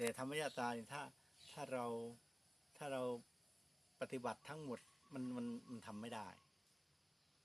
แต่ธรรมยาตราเนี่ยถ้าถ้าเราถ้าเราปฏิบัติทั้งหมดมันมันมันทำไม่ได้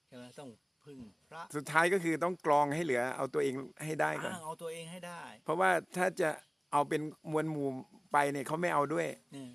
ใช่ไหมต้องพึ่งพระสุดท้ายก็คือต้องกรองให้เหลือเอาตัวเองให้ได้ก่อน อ้างเอาตัวเองให้ได้เพราะว่าถ้าจะเอาเป็นมวลหมู่ไปเนี่ยเขาไม่เอาด้วยนี่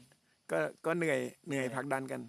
ก็ก็เหนื่อยเหนื่อยผลักดันกัน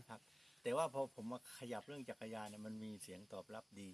แต่ว่าพอผมมาขยับเรื่องจักรยานเนี่ยมันมีเสียงตอบรับดี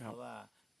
คเพรับ ราะว่า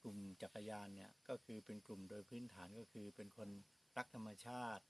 กลุ่มจักรยานเนี่ยก็คือเป็นกลุ่มโดยพื้นฐานก็คือเป็นคนรักธรรมชาติ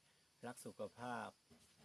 รักสุขภาพ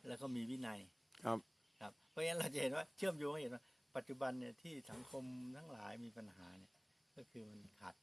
แล้วก็มีวินัยครับ ครับ เพราะฉะนั้นเราจะเห็นว่าเชื่อมโยงให้เห็นว่าปัจจุบันเนี่ยที่สังคมทั้งหลายมีปัญหาเนี่ย ก็คือมันขาด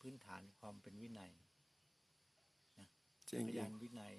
พื้นฐานความเป็นวินัยจริงจักรยานวินัย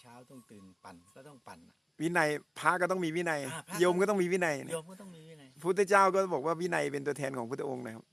เช้าต้องตื่นปั่นก็ต้องปั่นน่ะๆวินัยพระก็ต้องมีวินัยอ่าพระ โยมก็ต้องมีวินัยโยมก็ต้องมีวินัยพุทธเจ้าก็บอกว่าวินัยเป็นตัวแทนของพุทธองค์นะครับ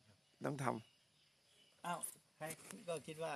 ต้องทำอ้าวใครก็คิดว่า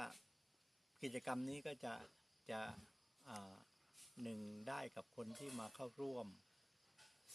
กิจกรรมนี้ก็จะจะอ่า หนึ่งได้กับคนที่มาเข้าร่วม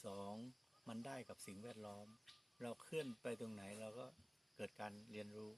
สองมันได้กับสิ่งแวดล้อม เราเคลื่อนไปตรงไหนเราก็เกิดการเรียนรู้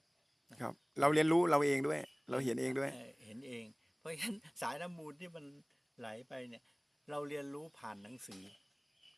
ครับ เราเรียนรู้เราเองด้วย เราเห็นเองด้วยเอ่อเห็นเอง เพราะฉะนั้นสายน้ำมูลที่มันไหลไปเนี่ย เราเรียนรู้ผ่านหนังสือ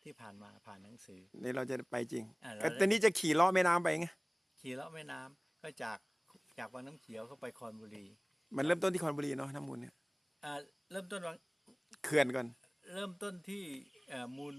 ที่ผ่านมาผ่านหนังสือนี่เราจะไปจริงอ่าเราก็ได้ตอนนี้จะขี่เลาะแม่น้ำไปไงขี่เลาะแม่น้ำก็จากจากวังน้ำเขียวเข้าไปคอนบุรี มันเริ่มต้นที่คอนบุรีเนาะน้ำมูลเนี่ยอ่าเริ่มต้นวัง เขื่อนก่อน เริ่มต้นที่เอ่อมูล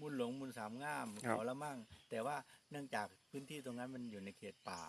มูลหลงมูลสามง่ามครับเขาละมั่ง แต่ว่าเนื่องจากพื้นที่ตรงนั้นมันอยู่ในเขตป่า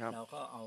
ครับ เราก็เอา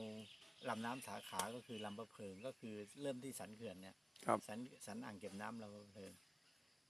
ลำน้ำสาขาก็คือลำประเพลิงก็คือเริ่มที่สันเขื่อนเนี่ย ครับ สันสันอ่างเก็บน้ำลำประเพลิง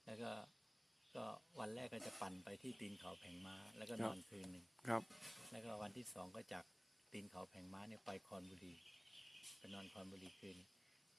แล้วก็ก็วันแรกก็จะปั่นไปที่ตีนเขาแผงม้า แล้วก็นอนคืนหนึ่งครับ แล้วก็วันที่สองก็จากตีนเขาแผงม้าเนี่ยไปคอนบุรีไปนอนคอนบุรีคืน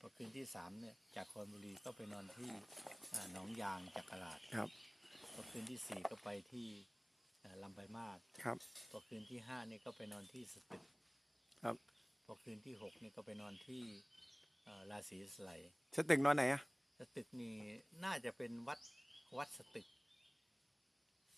พอคืนที่สามเนี่ยจากคอนบุรีก็ไปนอนที่อ่าหนองยางจักรลาดครับ พอคืนที่สี่ก็ไปที่เอ่อลำไปมาศครับ พอคืนที่ห้านี่ก็ไปนอนที่สตึกครับ พอคืนที่หกนี่ก็ไปนอนที่เอ่อราศีสไลยสตึกนอนไหนอะสตึกนี่น่าจะเป็นวัดวัดสตึก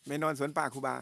ไม่นอนสวนป่าครูบา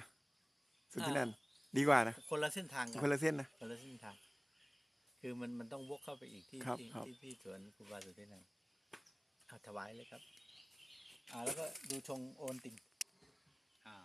สุดที่นั่น ดีกว่านะ คนละเส้นทางกัคนละเส้นนะ คนละเส้นทาง คือมันมันต้องวกเข้าไปอีกที่ครับที่ครับ ที่ที่สวนครูบาสุทธินันท์เอาถวายเลยครับ อ่า แล้วก็ดูชงโอนติงอ่า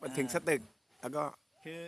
มาถึงสตึก แล้วก็ คือ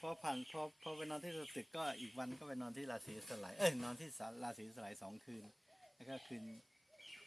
พอผ่านพอพอไปนอนที่สตึกก็อีกวันก็ไปนอนที่ราศีสไลยเอ้ยนอนที่สาราศีสไลยสองคืน แล้วก็คืน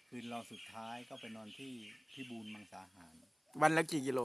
คืนรองสุดท้ายก็ไปนอนที่ที่บูนมังสาหาร วันละกี่กิโล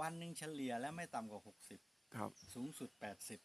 วันหนึ่งเฉลี่ยแล้วไม่ต่ำกว่าหกสิบ ครับ สูงสุดแปดสิบ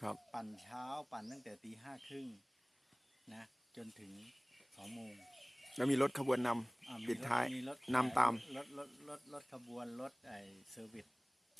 ครับ ปั่นเช้าปั่นตั้งแต่ตีห้าครึ่งนะ จนถึงสองโมงแล้วมีรถขบวนนำอ่มีปิดท้ายมีรถนำตามรถรถรถรถขบวนรถไอเซอร์วิส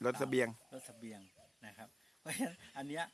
รถเสบียงรถเสบียงนะครับ เพราะฉะนั้นอันเนี้ย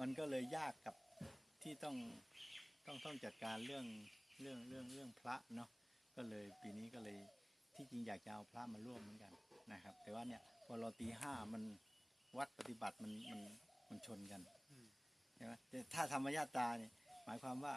มันก็เลยยากกับที่ต้องต้องต้องจัดการเรื่องเรื่องเรื่องเรื่องพระเนาะก็เลยปีนี้ก็เลยที่จริงอยากจะเอาพระมาร่วมเหมือนกันนะครับ แต่ว่าเนี่ยพอเราตีห้ามัน วัดปฏิบัติมันมันมันชนกันใช่ไหมแต่ถ้าธรรมญาตราเนี่ยหมายความว่า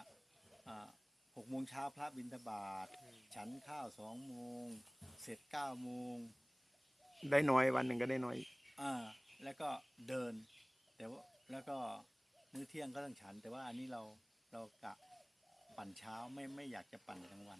อ่าหกโมงเช้าพระบิณฑบาตฉันข้าวสองโมงเสร็จเก้าโมงได้น้อยวันหนึ่งก็ได้น้อยอ่าแล้วก็เดิน แต่ว่าแล้วก็มื้อเที่ยงก็ต้องฉัน แต่ว่าอันนี้เราเรากะปั่นเช้าไม่ไม่อยากจะปั่นกลางวัน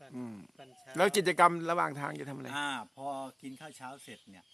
ปั่นอืมปั่นเช้าแล้วกิจกรรมระหว่างทางจะทำอะไรอ่า พอกินข้าวเช้าเสร็จเนี่ย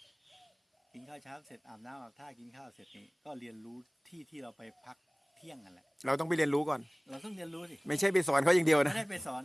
กินข้าวเช้าเสร็จอาบน้ำอาบท่ากินข้าวเสร็จนี่ก็เรียนรู้ที่ที่เราไปพักเที่ยงกันแหละเราต้องไปเรียนรู้ก่อน เราต้องเรียนรู้สิไม่ใช่ไปสอนเขาอย่างเดียวไม่นะได้ไปสอน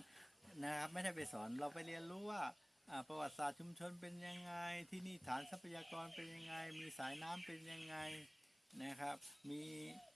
นะครับไม่ได้ไปสอนเราไปเรียนรู้ว่าอ่าประวัติศาสตร์ชุมชนเป็นยังไง ที่นี่ฐานทรัพยากรเป็นยังไง มีสายน้ำเป็นยังไงนะครับ มี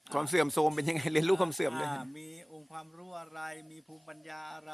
อ่ความเสื่อมโทรมเป็นยังไงเรียนรู้ความเสื่อมด้วยอ่ามีองค์ความรู้อะไร มีภูมิปัญญาอะไร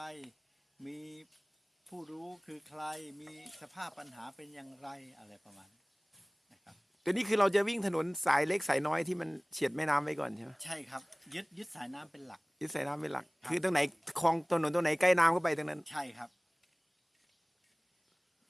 มีผู้รู้คือใครมีสภาพปัญหาเป็นอย่างไรอะไรประมาณนี้นะ ครับแต่นี่คือเราจะวิ่งถนนสายเล็กสายน้อยที่มันเฉียดแม่น้ำไว้ก่อนใช่ไหมใช่ครับ ยึดยึดสายน้ำเป็นหลัก ยึดสายน้ำเป็นหลักครับคือตรงไหนคลองถนนตรงไหนใกล้น้ำก็ไปตรงนั้น ใช่ครับ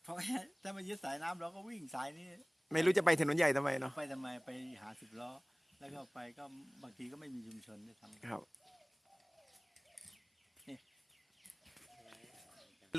เพราะว่าถ้ามายึดสายน้ำเราก็วิ่งสายนี้ ไม่รู้จะไปถนนใหญ่ทำไมเนาะไปทำไมไปหาสิบล้อ แล้วก็ไปก็บางทีก็ไม่มีชุมชนด้วยซ้ำ ครับ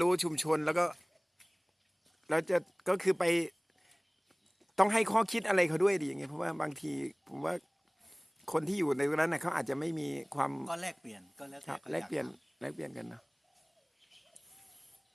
รู้ชุมชนแล้วก็แล้วจะก็คือไป ต้องให้ข้อคิดอะไรเขาด้วยดีอย่างเงี้ยเพราะว่าบางทีผมว่าคนที่อยู่ในตรงนั้นนะเขาอาจจะไม่มีความก็แลกเปลี่ยนก็แล้วคแต่รับขาแลกเปลี่ยนอากทแลกเปลี่ยนกันเนาะ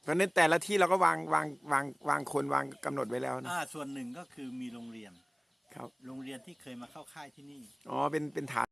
เพราะฉะนั้นแต่ละที่เราก็วางวางวางวางคนวางกำหนดไว้แล้วำนะอ่าส่วนหนึ่งก็คือมีโรงเรียน ครับโรงเรียนที่เคยมาเข้าค่ายที่นี่ อ๋อเป็นเป็นฐาน